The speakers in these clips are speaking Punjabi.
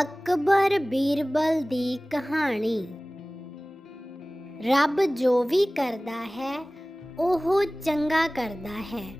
ਅਕਬਰ ਬੀਰਬਲ ਦੀ ਕਹਾਣੀ। ਰੱਬ ਜੋ ਵੀ ਕਰਦਾ ਹੈ, ਉਹ ਚੰਗਾ ਕਰਦਾ ਹੈ।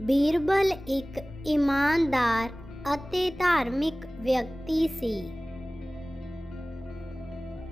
ਬੀਰਬਲ ਇੱਕ ਇਮਾਨਦਾਰ ਅਤੇ ਧਾਰਮਿਕ ਵਿਅਕਤੀ ਸੀ।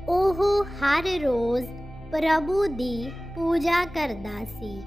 ਉਹ ਹਰ ਰੋਜ਼ ਪ੍ਰਭੂ ਦੀ ਪੂਜਾ ਕਰਦਾ ਸੀ।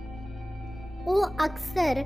ਉਹ ਅਕਸਰ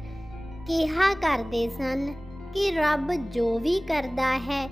ਕਿਹਾ ਕਰਦੇ ਸਨ ਕਿ ਰੱਬ ਜੋ ਵੀ ਕਰਦਾ ਹੈ,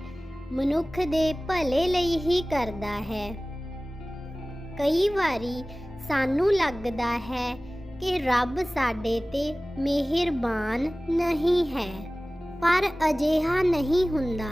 ਮਨੁੱਖ ਦੇ ਭਲੇ ਲਈ ਹੀ ਕਰਦਾ ਹੈ। ਕਈ ਵਾਰੀ ਸਾਨੂੰ ਲੱਗਦਾ ਹੈ ਕਿ ਰੱਬ ਸਾਡੇ ਤੇ ਮਿਹਰਬਾਨ ਨਹੀਂ ਹੈ, ਪਰ ਅਜਿਹਾ ਨਹੀਂ ਹੁੰਦਾ।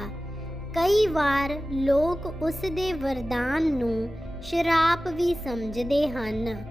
ਕਈ ਵਾਰ ਲੋਕ ਉਸ ਦੇ ਵਰਦਾਨ ਨੂੰ ਸ਼ਰਾਪ ਵੀ ਸਮਝਦੇ ਹਨ।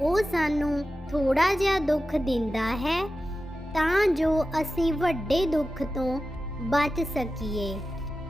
ਉਹ ਸਾਨੂੰ ਥੋੜਾ ਜਿਹਾ ਦੁੱਖ ਦਿੰਦਾ ਹੈ ਤਾਂ ਜੋ ਅਸੀਂ ਵੱਡੇ ਦੁੱਖ ਤੋਂ ਬਚ ਸਕੀਏ।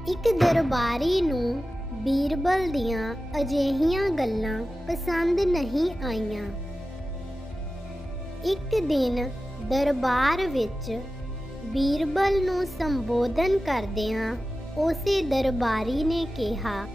ਇੱਕ ਦਰਬਾਰੀ ਨੂੰ ਬੀਰਬਲ ਦੀਆਂ ਅਜਿਹੀਆਂ ਗੱਲਾਂ ਪਸੰਦ ਨਹੀਂ ਆਈਆਂ। ਇੱਕ ਦਿਨ ਦਰਬਾਰ ਵਿੱਚ ਬੀਰਬਲ ਨੂੰ ਸੰਬੋਧਨ ਕਰਦਿਆਂ ਉਸੇ ਦਰਬਾਰੀ ਨੇ ਕਿਹਾ,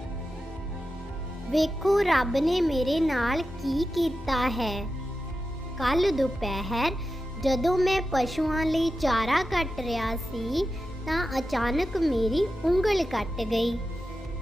ਵੇਖੋ, ਰੱਬ ਨੇ ਮੇਰੇ ਨਾਲ ਕੀ ਕੀਤਾ ਹੈ। ਕੱਲ ਦੁਪਹਿਰ ਜਦੋਂ ਮੈਂ ਪਸ਼ੂਆਂ ਲਈ ਚਾਰਾ ਕੱਟ ਰਿਹਾ ਸੀ, ਤਾਂ ਅਚਾਨਕ ਮੇਰੀ ਉਂਗਲ ਕੱਟ ਗਈ।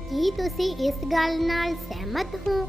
ਕੀ ਤੁਸੀਂ ਇਸ ਗੱਲ ਨਾਲ ਸਹਿਮਤ ਹੋ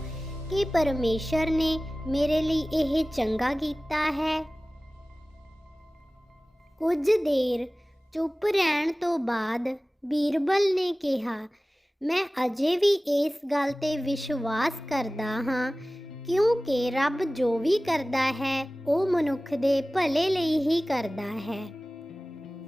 ਕਿ ਪਰਮੇਸ਼ਰ ਨੇ ਮੇਰੇ ਲਈ ਇਹ ਚੰਗਾ ਕੀਤਾ ਹੈ? ਕੁਝ ਦੇਰ ਚੁੱਪ ਰਹਿਣ ਤੋਂ ਬਾਅਦ ਬੀਰਬਲ ਨੇ ਕਿਹਾ, ਮੈਂ ਅਜੇ ਵੀ ਇਸ ਗੱਲ ਤੇ ਵਿਸ਼ਵਾਸ ਕਰਦਾ ਹਾਂ ਕਿਉਂਕਿ ਰੱਬ ਜੋ ਵੀ ਕਰਦਾ ਹੈ, ਉਹ ਮਨੁੱਖ ਦੇ ਭਲੇ ਲਈ ਹੀ ਕਰਦਾ ਹੈ।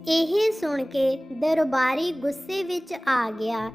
ਇਹ ਸੁਣ ਕੇ ਦਰਬਾਰੀ ਗੁੱਸੇ ਵਿੱਚ ਆ ਗਿਆ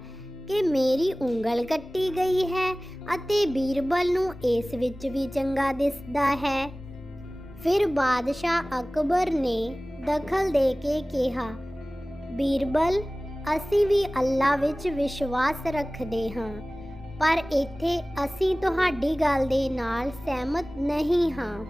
ਕਿ ਮੇਰੀ ਉਂਗਲ ਕੱਟੀ ਗਈ ਹੈ ਅਤੇ ਬੀਰਬਲ ਨੂੰ ਇਸ ਵਿੱਚ ਵੀ ਚੰਗਾ ਦਿਸਦਾ ਹੈ। ਫਿਰ ਬਾਦਸ਼ਾਹ ਅਕਬਰ ਨੇ ਦਖਲ ਦੇ ਕੇ ਕਿਹਾ, ਬੀਰਬਲ, ਅਸੀਂ ਵੀ ਅੱਲਾ ਵਿੱਚ ਵਿਸ਼ਵਾਸ ਰੱਖਦੇ ਹਾਂ। ਪਰ ਇੱਥੇ ਅਸੀਂ ਤੁਹਾਡੀ ਗੱਲ ਦੇ ਨਾਲ ਸਹਿਮਤ ਨਹੀਂ ਹਾਂ।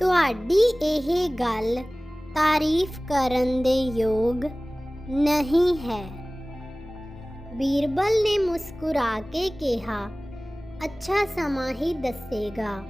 ਤੁਹਾਡੀ ਇਹ ਗੱਲ ਤਾਰੀਫ ਕਰਨ ਦੇ ਯੋਗ ਨਹੀਂ ਹੈ। ਬੀਰਬਲ ਨੇ ਮੁਸਕਰਾ ਕੇ ਕਿਹਾ, ਅੱਛਾ ਸਮਾਂ ਹੀ ਦੱਸੇਗਾ।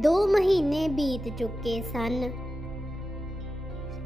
2 ਮਹੀਨੇ ਬੀਤ ਚੁੱਕੇ ਸਨ।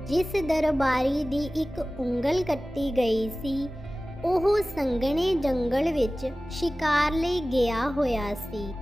ਜਿਸ ਦਰਬਾਰੀ ਦੀ ਇੱਕ ਉਂਗਲ ਕੱਟੀ ਗਈ ਸੀ ਉਹ ਸੰਘਣੇ ਜੰਗਲ ਵਿੱਚ ਸ਼ਿਕਾਰ ਲਈ ਗਿਆ ਹੋਇਆ ਸੀ।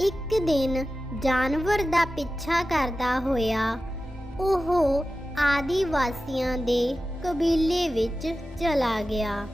ਇੱਕ ਦਿਨ ਜਾਨਵਰ ਦਾ ਪਿੱਛਾ ਕਰਦਾ ਹੋਇਆ, ਉਹ ਆਦੀਵਾਸੀਆਂ ਦੇ ਕਬੀਲੇ ਵਿੱਚ ਚਲਾ ਗਿਆ।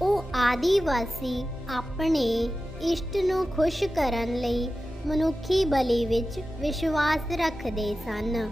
ਉਹ ਆਦੀਵਾਸੀ ਆਪਣੇ ਇਸ਼ਟ ਨੂੰ ਖੁਸ਼ ਕਰਨ ਲਈ ਮਨੁੱਖੀ ਬਲੀ ਵਿੱਚ ਵਿਸ਼ਵਾਸ ਰੱਖਦੇ ਸਨ।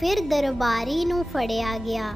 ਫਿਰ ਦਰਬਾਰੀ ਨੂੰ ਫੜਿਆ ਗਿਆ।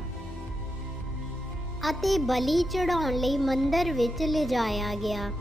ਅਤੇ ਬਲੀ ਚੜਾਉਣ ਲਈ ਮੰਦਰ ਵਿੱਚ ਲਿਜਾਇਆ ਗਿਆ।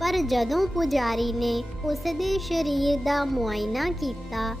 ਪਰ ਜਦੋਂ ਪੁਜਾਰੀ ਨੇ ਉਸ ਦੇ ਸਰੀਰ ਦਾ ਮੁਆਇਨਾ ਕੀਤਾ,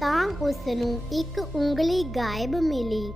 ਤਾਂ ਉਸ ਨੂੰ ਇੱਕ ਉਂਗਲੀ ਗਾਇਬ ਮਿਲੀ।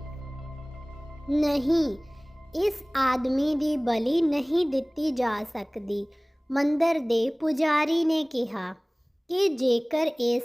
ਨਹੀਂ, ਇਸ ਆਦਮੀ ਦੀ ਬਲੀ ਨਹੀਂ ਦਿੱਤੀ ਜਾ ਸਕਦੀ, ਮੰਦਰ ਦੇ ਪੁਜਾਰੀ ਨੇ ਕਿਹਾ, ਕਿ ਜੇਕਰ ਇਸ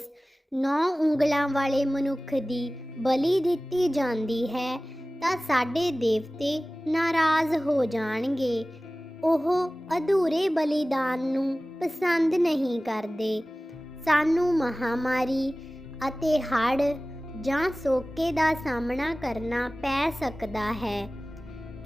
ਨੌ ਉਂਗਲਾਂ ਵਾਲੇ ਮਨੁੱਖ ਦੀ ਬਲੀ ਦਿੱਤੀ ਜਾਂਦੀ ਹੈ ਤਾਂ ਸਾਡੇ ਦੇਵਤੇ ਨਾਰਾਜ਼ ਹੋ ਜਾਣਗੇ। ਉਹ ਅਧੂਰੇ ਬਲੀਦਾਨ ਨੂੰ ਪਸੰਦ ਨਹੀਂ ਕਰਦੇ। ਸਾਨੂੰ ਮਹਾਮਾਰੀ ਅਤੇ ਹੜ੍ਹ ਜਾਂ ਸੋਕੇ ਦਾ ਸਾਹਮਣਾ ਕਰਨਾ ਪੈ ਸਕਦਾ ਹੈ।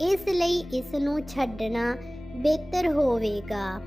ਇਸ ਲਈ ਇਸ ਨੂੰ ਛੱਡਣਾ ਬਿਹਤਰ ਹੋਵੇਗਾ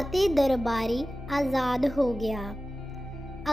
ਅਤੇ ਦਰਬਾਰੀ ਆਜ਼ਾਦ ਹੋ ਗਿਆ।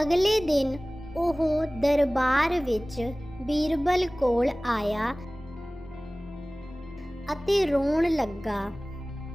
ਅਗਲੇ ਦਿਨ ਉਹ ਦਰਬਾਰ ਵਿੱਚ ਬੀਰਬਲ ਕੋਲ ਆਇਆ ਅਤੇ ਰੋਣ ਲੱਗਾ।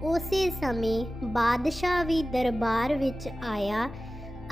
ਉਸੇ ਸਮੇਂ ਬਾਦਸ਼ਾਹ ਵੀ ਦਰਬਾਰ ਵਿੱਚ ਆਇਆ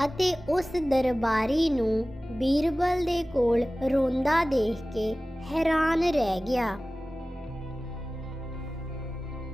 ਅਤੇ ਉਸ ਦਰਬਾਰੀ ਨੂੰ ਬੀਰਬਲ ਦੇ ਕੋਲ ਰੋਂਦਾ ਦੇਖ ਕੇ ਹੈਰਾਨ ਰਹਿ ਗਿਆ।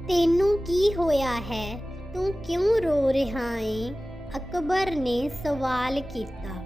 ਤੈਨੂੰ ਕੀ ਹੋਇਆ ਹੈ? ਤੂੰ ਕਿਉਂ ਰੋ ਰਿਹਾ ਏ? ਅਕਬਰ ਨੇ ਸਵਾਲ ਕੀਤਾ।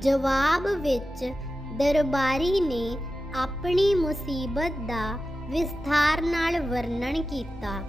ਜਵਾਬ ਵਿੱਚ ਦਰਬਾਰੀ ਨੇ ਆਪਣੀ ਮੁਸੀਬਤ ਦਾ ਵਿਸਥਾਰ ਨਾਲ ਵਰਣਨ ਕੀਤਾ।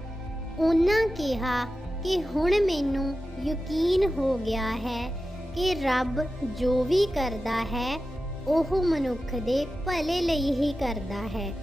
ਉਹਨਾਂ ਕਿਹਾ ਕਿ ਹੁਣ ਮੈਨੂੰ ਯਕੀਨ ਹੋ ਗਿਆ ਹੈ ਕਿ ਰੱਬ ਜੋ ਵੀ ਕਰਦਾ ਹੈ, ਉਹ ਮਨੁੱਖ ਦੇ ਭਲੇ ਲਈ ਹੀ ਕਰਦਾ ਹੈ।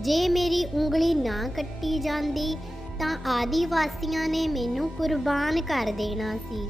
ਜੇ ਮੇਰੀ ਉਂਗਲੀ ਨਾ ਕੱਟੀ ਜਾਂਦੀ, ਤਾਂ ਆਦੀਵਾਸੀਆਂ ਨੇ ਮੈਨੂੰ ਕੁਰਬਾਨ ਕਰ ਦੇਣਾ ਸੀ।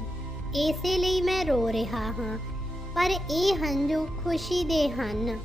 ਇਸੇ ਲਈ ਮੈਂ ਰੋ ਰਿਹਾ ਹਾਂ। ਪਰ ਇਹ ਹੰਝੂ ਖੁਸ਼ੀ ਦੇ ਹਨ।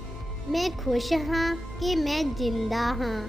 ਮੈਂ ਖੁਸ਼ ਹਾਂ ਕਿ ਮੈਂ ਜਿੰਦਾ ਹਾਂ।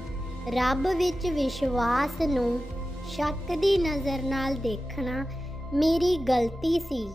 ਰੱਬ ਵਿੱਚ ਵਿਸ਼ਵਾਸ ਨੂੰ ਸ਼ੱਕ ਦੀ ਨਜ਼ਰ ਨਾਲ ਦੇਖਣਾ ਮੇਰੀ ਗਲਤੀ ਸੀ।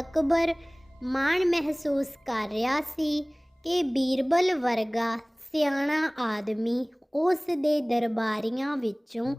ਅਕਬਰ ਮਾਣ ਮਹਿਸੂਸ ਕਰ ਰਿਹਾ ਸੀ ਕਿ ਬੀਰਬਲ ਵਰਗਾ ਸਿਆਣਾ ਆਦਮੀ ਉਸ ਦੇ ਦਰਬਾਰੀਆਂ ਵਿੱਚੋਂ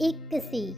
ਇੱਕ ਸੀ।